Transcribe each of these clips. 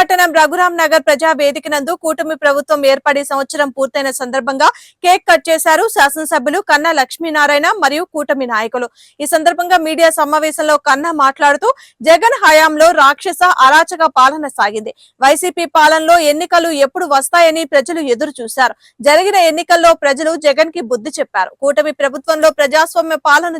పట్టణం రఘురాం నగర్ ప్రజా వేదిక నందు కూటమి ప్రభుత్వం ఏర్పడి సంవత్సరం పూర్తయిన సందర్భంగా కేక్ కట్ చేశారు శాసనసభ్యులు కన్నా లక్ష్మీనారాయణ మరియు కూటమి నాయకులు. ఈ సందర్భంగా మీడియా సమావేశంలో కన్నా మాట్లాడుతూ జగన్ హయాంలో రాక్షస అరాచక పాలన సాగింది. వైసీపీ పాలనలో ఎన్నికలు ఎప్పుడు వస్తాయని ప్రజలు ఎదురు చూశారు. జరిగిన ఎన్నికల్లో ప్రజలు జగన్కి బుద్ధి చెప్పారు. కూటమి ప్రభుత్వంలో ప్రజాస్వామ్య పాలన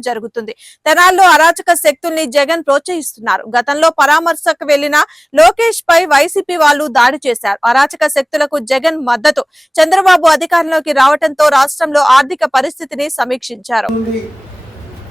జరుగుతుంది. తెనాల్లో అరాచక శక్తుల్ని జగన్ ప్రోత్సహిస్తున్నారు. గతంలో పరామర్శకు వెళ్ళిన లోకేష్ పై వైసీపీ వైసీపీ వాళ్ళు దాడి చేశారు. అరాచక శక్తులకు జగన్ మద్దతు. చంద్రబాబు అధికారంలోకి రావడంతో రాష్ట్రంలో ఆర్థిక పరిస్థితిని సమీక్షించారు.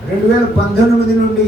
రెండు వేల పంతొమ్మిది నుండి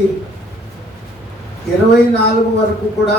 ఇరవై నాలుగు వరకు కూడా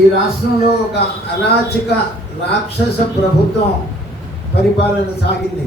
ఈ రాష్ట్రంలో ఒక అరాచక రాక్షస ప్రభుత్వం పరిపాలన సాగింది.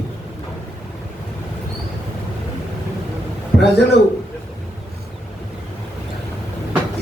ప్రజలు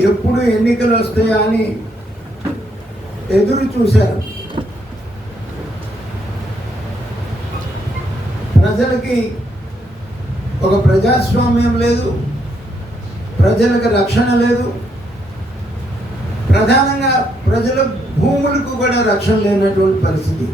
ఎప్పుడు ఎన్నికలు వస్తాయా అని ఎదురు చూశారు ప్రజలకి ఒక ప్రజాస్వామ్యం లేదు ప్రజలకు రక్షణ లేదు. ప్రధానంగా ప్రజల భూములకు కూడా రక్షణ లేనటువంటి పరిస్థితి.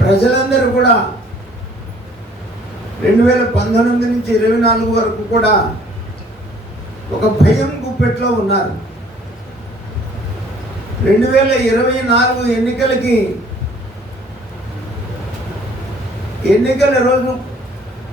ప్రజలందరూ కూడా రెండు వేల పంతొమ్మిది నుంచి ఇరవై నాలుగు వరకు కూడా ఒక భయం గుప్పెట్లో ఉన్నారు. రెండు వేల ఇరవై నాలుగు ఎన్నికలకి ఎన్నికల రోజు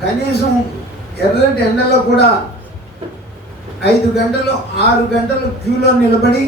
కనీసం ఎర్రటి ఎండలో కూడా ఐదు గంటలు ఆరు గంటలు క్యూలో నిలబడి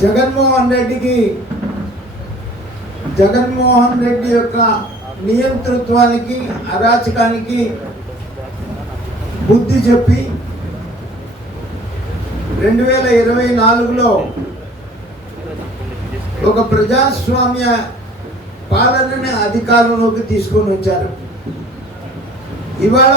జగన్మోహన్ రెడ్డికి జగన్మోహన్ రెడ్డి యొక్క నియంతృత్వానికి అరాచకానికి బుద్ధి చెప్పి రెండు వేల ఇరవై నాలుగులో ఒక ప్రజాస్వామ్య పాలనని అధికారంలోకి తీసుకొని వచ్చారు. ఇవాళ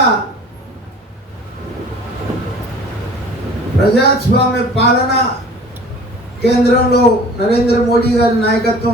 ప్రజాస్వామ్య పాలన కేంద్రంలో నరేంద్ర మోడీ గారి నాయకత్వం